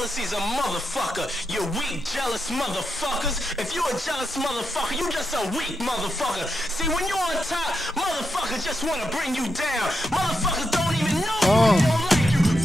Jealousy's a motherfucker. You weak, jealous motherfuckers. If you a jealous motherfucker, you just a weak motherfucker. See, when you're on top, motherfuckers just want to bring you down. Motherfuckers don't even know oh. you.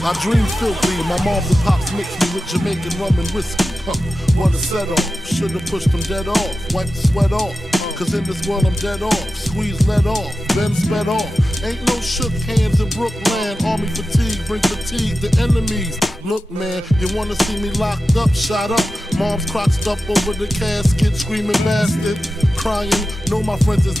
Uh. dreams filthy. My moms and pops mixed me with Jamaican rum and whiskey. Huh. What a set off. Should've pushed them dead off. Wipe the sweat off. Cause in this world I'm dead off. Squeeze let off. Then sped off. Ain't no shook hands in Brooklyn. Army fatigue. Bring fatigue to enemies. Look, man, you wanna see me locked up, shot up. Mom's crotched up over the casket, screaming bastard. Crying, know my friends is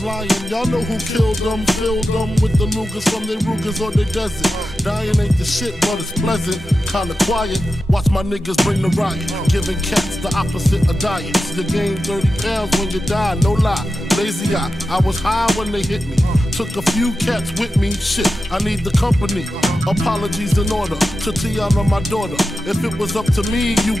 lying. Y'all know who killed them, filled them with the Lugers from their Rugers or the desert. Dying ain't the shit, but it's pleasant. Kinda quiet. Watch my niggas bring the riot. Giving cats the opposite of diets. You gain 30 pounds when you die, no lie. Lazy eye, I was high when they hit me. Took a few cats with me, shit, I need the company. Apologies in order to T'yanna, my daughter. If it was up to me, you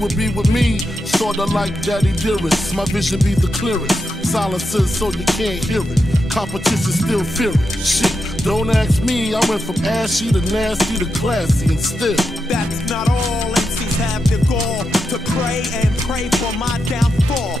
would be with me. Sorta like Daddy Dearest, my vision be the clearest. Silences so you can't hear it. Competition still fear it. Shit, don't ask me, I went from ashy to nasty to classy and still. That's not all MCs have the gall to pray and pray for my downfall.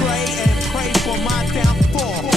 Pray and pray for my downfall.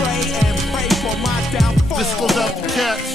Pray and pray for my downfall. This goes out to cats.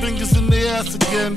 Fingers in their ass again.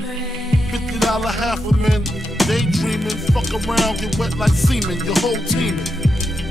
Fifty dollar half a men. Daydreaming, fuck around, get wet like semen. Your whole teaming.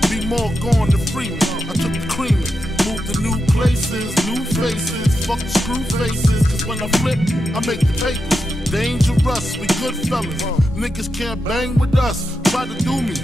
Be more gone to free me. I took the creaming. Moved to new places, new faces. Fuck the screw faces. Cause when I flip, I make the papers. Dangerous, we good fellas. Niggas can't bang with us. Try to do me.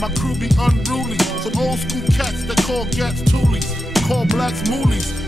My crew be unruly. Some old school cats that call gats toolies. Call blacks moolies.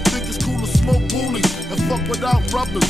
Think cool to smoke woolies and fuck without rubbers.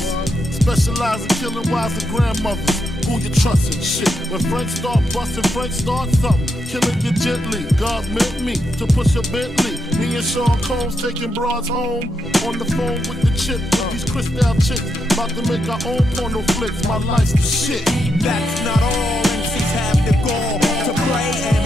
Specialize in killing wives and grandmothers. Who you trusting? Shit. When Frank start busting, Frank start something. Killing you gently. God meant me to push a Bentley. Me and Sean Combs taking broads home. On the phone with the chip. With these crystal chicks. About to make our own porno flicks. My life's the shit. That's not all MCs have the gall to pray and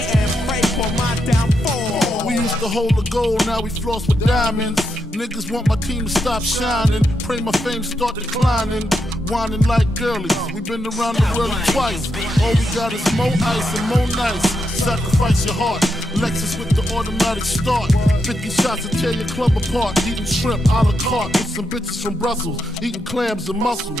hold the gold, now we floss with diamonds. Niggas want my team to stop shining. Pray my fame start declining. Whining like girlies. we been around the world twice. All we got is more ice and more nice. Sacrifice your heart. Lexus with the automatic start. 50 shots to tear your club apart. Eating shrimp a la carte with some bitches from Brussels. Eating clams and mussels.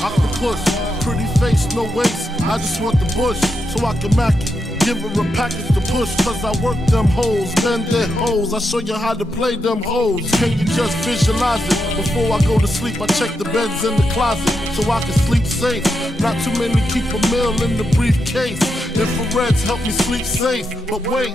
Octopus. Pretty face, no waist. I just want the bush so I can mack it. Give her a package to push, cause I work them hoes, bend their hoes. I show you how to play them hoes. Can you just visualize it? Before I go to sleep, I check the beds in the closet so I can sleep safe. Not too many keep a meal in the briefcase. Infrareds help me sleep safe, but wait.